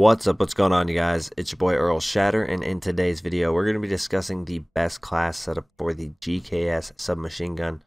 What's up, what's going on you guys? It's your boy Errl Shatter and in today's video we're going to be discussing the best class setup for the GKS submachine gun.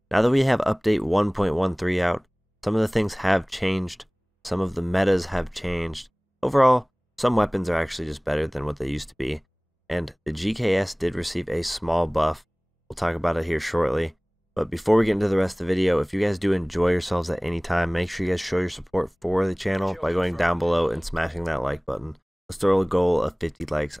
Now that we have update 1.13 out, some of the things have changed, some of the metas have changed. Overall, some weapons are actually just better than what they used to be, and the GKS did receive a small buff. We'll talk about it here shortly. But before we get into the rest of the video, if you guys do enjoy yourselves at any time, make sure you guys show your support for the channel by going down below and smashing that like button. Let's throw a goal of 50 likes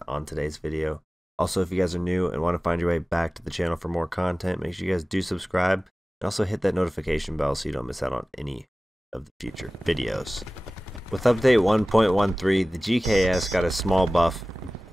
on today's video. Also, if you guys are new and want to find your way back to the channel for more content, make sure you guys do subscribe and also hit that notification bell so you don't miss out on any of the future videos. With update 1.13, the GKS got a small buff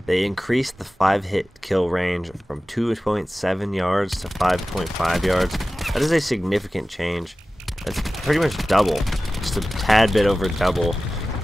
they increased the 5 hit kill range from 2.7 yards to 5.5 yards. That is a significant change. That's pretty much double, just a tad bit over double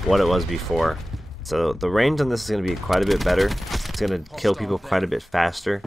what it was before. So the range on this is going to be quite a bit better. It's going to kill people quite a bit faster.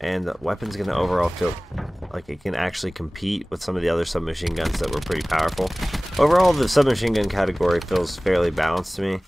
And the weapon's going to overall feel like it can actually compete with some of the other submachine guns that were pretty powerful. Overall, the submachine gun category feels fairly balanced to me.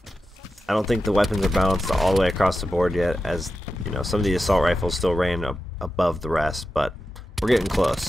I don't think the weapons are balanced all the way across the board yet, as you know some of the assault rifles still up above the rest, but we're getting close.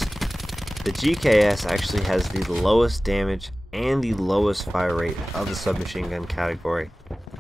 The GKS actually has the lowest damage and the lowest fire rate of the submachine gun category.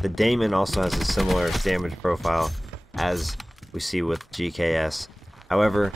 The Daemon also has a similar damage profile as we see with GKS. However,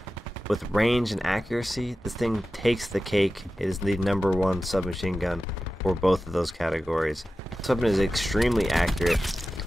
with range and accuracy, this thing takes the cake. It is the number one submachine gun for both of those categories. This weapon is extremely accurate.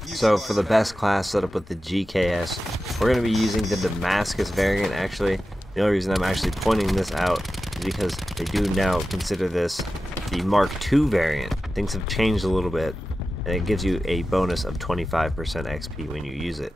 So for the best class setup with the GKS, we're going to be using the Damascus variant actually. The only reason I'm actually pointing this out is because they do now consider this the Mark II variant. Things have changed a little bit and it gives you a bonus of 25% XP when you use it.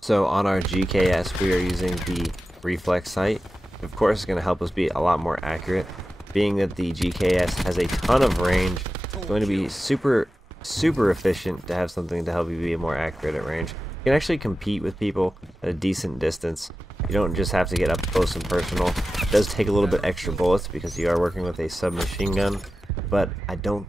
So on our GKS we are using the reflex sight. Of course it's going to help us be a lot more accurate being that the GKS has a ton of range. It's going to be super super efficient to have something to help you be more accurate at range. You can actually compete with people at a decent distance. You don't just have to get up close and personal. It does take a little bit extra bullets because you are working with a submachine gun, but I don't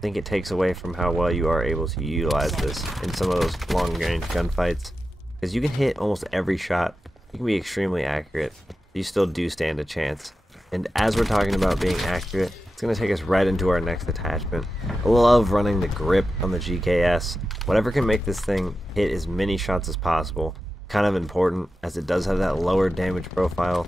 think it takes away from how well you are able to utilize this in some of those long-range gunfights. Because you can hit almost every shot. You can be extremely accurate. You still do stand a chance. And as we're talking about being accurate, it's going to take us right into our next attachment. I love running the grip on the GKS. Whatever can make this thing hit as many shots as possible. Kind of important as it does have that lower damage profile.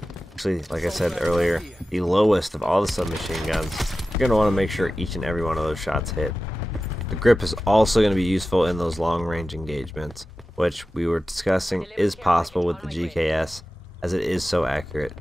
Actually, like I said earlier, the lowest of all the submachine guns. You're going to want to make sure each and every one of those shots hit. The grip is also going to be useful in those long range engagements, which we were discussing is possible with the GKS as it is so accurate.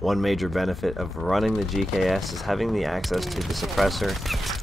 One major benefit of running the GKS is having the access to the suppressor.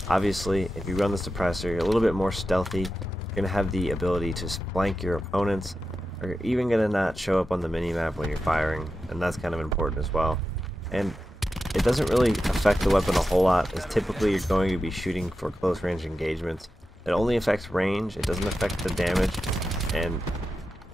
Obviously, if you run the suppressor, you're a little bit more stealthy. You're going to have the ability to flank your opponents, or you're even going to not show up on the minimap when you're firing, and that's kind of important as well. And it doesn't really affect the weapon a whole lot, as typically you're going to be shooting for close range engagements. It only affects range, it doesn't affect the damage, and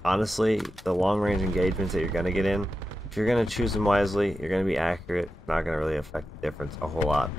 honestly, the long range engagements that you're going to get in, if you're going to choose them wisely, you're going to be accurate, not going to really affect the difference a whole lot.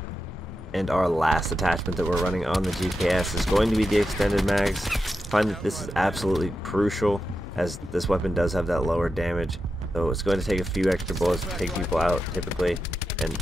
And our last attachment that we're running on the GKS is going to be the extended mags. I find that this is absolutely crucial as this weapon does have that lower damage. So it's going to take a few extra bullets to take people out typically. And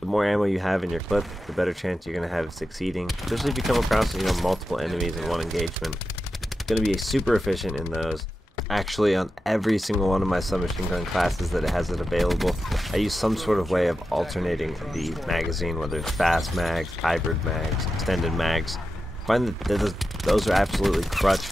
the more ammo you have in your clip, the better chance you're going to have of succeeding. Especially if you come across you know, multiple enemies in one engagement. It's going to be super efficient in those actually on every single one of my submachine gun classes that it has it available. I use some sort of way of alternating the magazine, whether it's fast mags, hybrid mags, extended mags. I find that those are absolutely crutch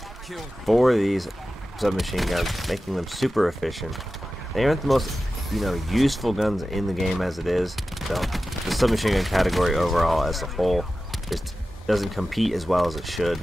for these submachine guns, making them super efficient. They aren't the most, you know, useful guns in the game as it is. So the submachine gun category overall as a whole just doesn't compete as well as it should.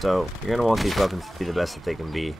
So you're going to want these weapons to be the best that they can be.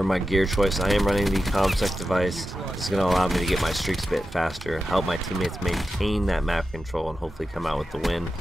For my gear choice, I am running the ComSec device. This is going to allow me to get my streaks a bit faster, help my teammates maintain that map control, and hopefully come out with the win.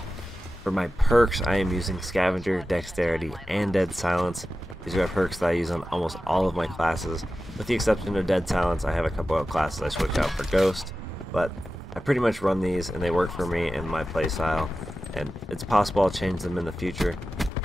For my perks, I am using Scavenger, Dexterity, and Dead Silence. These are perks that I use on almost all of my classes. With the exception of Dead Silence, I have a couple of classes I switch out for Ghost. But I pretty much run these, and they work for me and my playstyle. And it's possible I'll change them in the future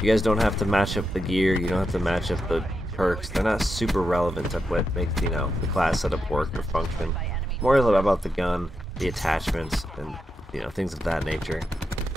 You guys don't have to match up the gear, you don't have to match up the perks. They're not super relevant to what makes, you know, the class setup work or function. More about the gun, the attachments, and, you know, things of that nature.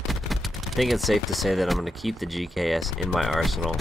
I think it's safe to say that I'm going to keep the GKS in my arsenal.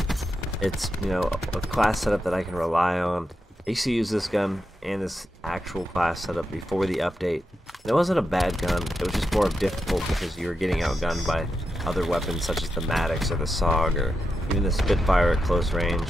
It's, you know, a class setup that I can rely on. I used to use this gun and this actual class setup before the update. It wasn't a bad gun, it was just more difficult because you were getting outgunned by other weapons such as the Maddox or the Saug or even the Spitfire at close range.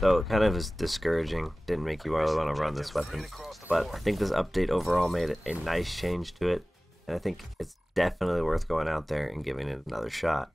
So it kind of is discouraging, didn't make you really want to run this weapon. But I think this update overall made a nice change to it, and I think it's definitely worth going out there and giving it another shot.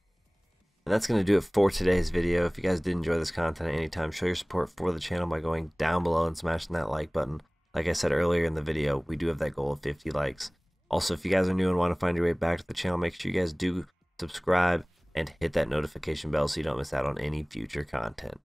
And that's going to do it for today's video. If you guys did enjoy this content at any time, show your support for the channel by going down below and smashing that like button. Like I said earlier in the video, we do have that goal of 50 likes. Also, if you guys are new and want to find your way back to the channel, make sure you guys do subscribe and hit that notification bell so you don't miss out on any future content.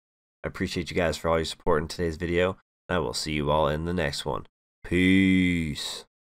I appreciate you guys for all your support in today's video. I will see you all in the next one. Peace.